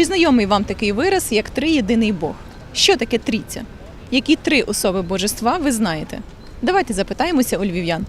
Відомий вам такий вираз, як триєдиний Бог. Що таке трійця? Які три особи божества ви знаєте? Давайте запитаємося у львів'ян.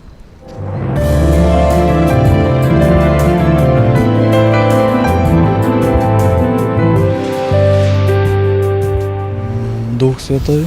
Дух Святий.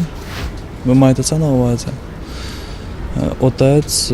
Ви маєте це на увазі? Е, Отець,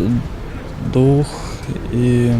Дух і.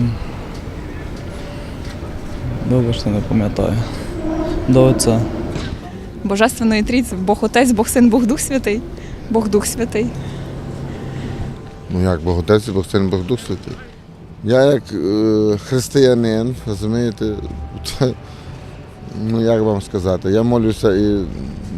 Вибачте, не пам'ятаю. До Отця. Божественної трійці, Бог Отець, Бог Син, Бог Дух Святий, Бог Дух Святий. Ну як Бог Отець, Бог Син, Бог Дух Святий. Я як е, християнин, розумієте, то, ну як вам сказати, я молюся і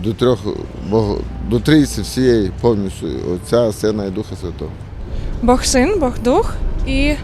до трьох Бог, до трійці всієї повністю Отця, Сина і Духа Святого. Бог Син, Бог Дух і.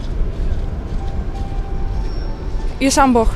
І сам Бог.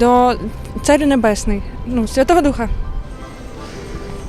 До Царю Небесний, ну, Святого Духа.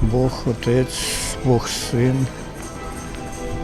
Бог Отець, Бог Син,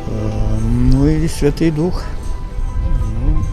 е, ну і Святий Дух. Ну,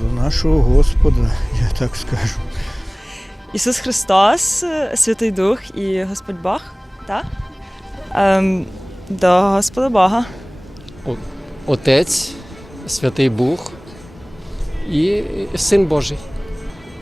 до нашого Господа, я так скажу. Ісус Христос, Святий Дух і Господь Бог, так? Ем, до Господа Бога. Отець, Святий Бог і Син Божий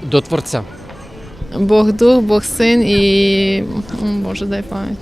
до Творця. Бог Дух, Бог Син і. Боже, дай пам'ять.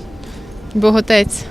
Бог Отець.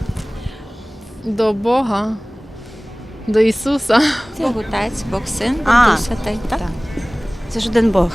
До Бога, до Ісуса. Бог Отець, Бог Син, Бог Дух Святий. Так? Це ж один Бог.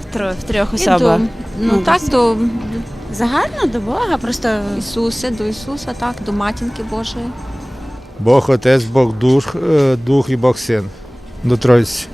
В трьох, в трьох особах. до, ну, Ну, так, до Загально до Бога, просто Ісуса, до Ісуса, так, до матінки Божої. Бог Отець, Бог Дух, е, Дух і Бог Син. До Тройці.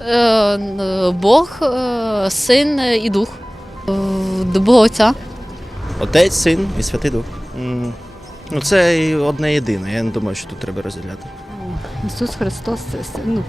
Е, Бог, е, Син і Дух. Е, До Бога Отця. Отець, Син і Святий Дух. Ну, це одне єдине. Я не думаю, що тут треба розділяти. Ісус Христос, це ну,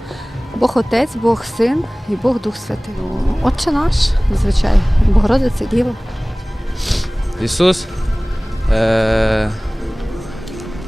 Бог Отець, Бог Син і Бог Дух Святий. Отче наш, звичайно, Богородиця Діва. Ісус, е,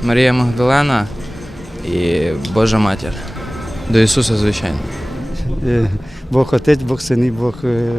Марія Магдалена і Божа Матір. До Ісуса, звичайно. Е, Бог Отець, Бог Син і Бог е,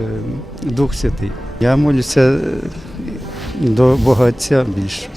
Дух Святий. Я молюся е, до Бога Отця більше.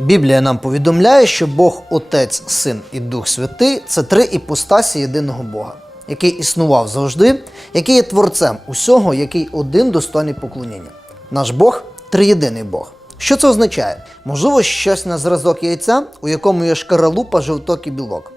Біблія нам повідомляє, що Бог Отець, Син і Дух Святий це три іпостасі єдиного Бога, який існував завжди, який є творцем усього, який один достойний поклоніння. Наш Бог триєдиний Бог. Що це означає? Можливо, щось на зразок яйця, у якому є шкаралупа, жовток і білок.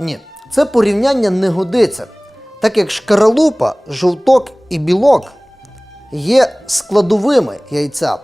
Ні, це порівняння не годиться, так як шкаралупа, жовток і білок є складовими яйця,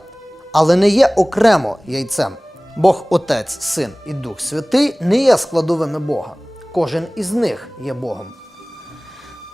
але не є окремо яйцем. Бог Отець, Син і Дух Святий не є складовими Бога. Кожен із них є Богом.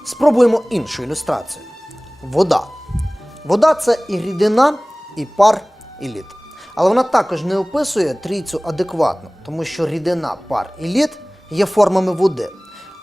Спробуємо іншу ілюстрацію. Вода. Вода це і рідина, і пар, і лід. Але вона також не описує трійцю адекватно, тому що рідина, пар і лід є формами води.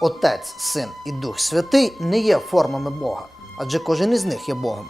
Отець, Син і Дух Святий не є формами Бога, адже кожен із них є Богом.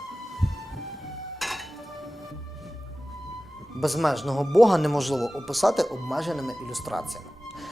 Безмежного Бога неможливо описати обмеженими ілюстраціями.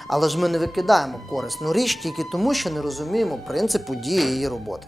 Але ж ми не викидаємо корисну річ тільки тому, що не розуміємо принципу дії її роботи.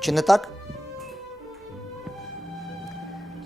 Чи не так?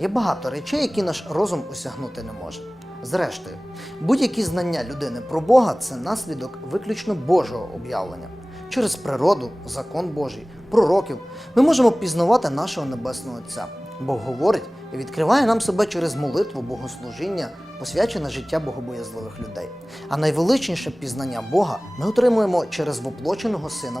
Є багато речей, які наш розум осягнути не може. Зрештою, будь-які знання людини про Бога це наслідок виключно Божого об'явлення. Через природу, закон Божий, пророків ми можемо пізнавати нашого Небесного Отця. Бог говорить і відкриває нам себе через молитву, богослужіння, посвячене життя богобоязливих людей. А найвеличніше пізнання Бога ми отримуємо через воплоченого Сина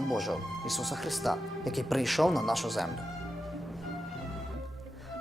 Божого Ісуса Христа, який прийшов на нашу землю.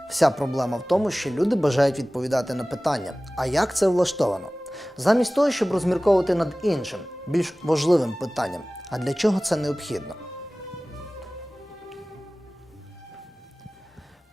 Вся проблема в тому, що люди бажають відповідати на питання, а як це влаштовано? Замість того, щоб розмірковувати над іншим, більш важливим питанням, а для чого це необхідно?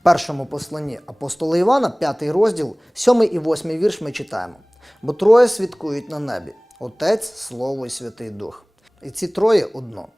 В першому посланні апостола Івана, 5 розділ, 7 і 8 вірш ми читаємо. Бо троє свідкують на небі: Отець, Слово і Святий Дух. І ці троє одно.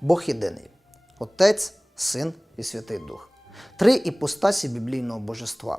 Бог єдиний Отець, Син і Святий Дух. Три іпостасі біблійного божества,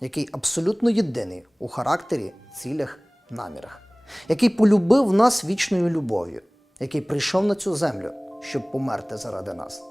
який абсолютно єдиний у характері, цілях, намірах, який полюбив нас вічною любов'ю, який прийшов на цю землю, щоб померти заради нас.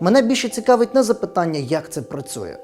Мене більше цікавить не запитання, як це працює,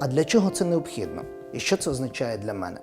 а для чого це необхідно і що це означає для мене.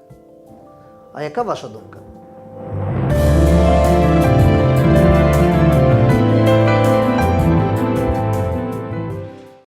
А яка ваша думка?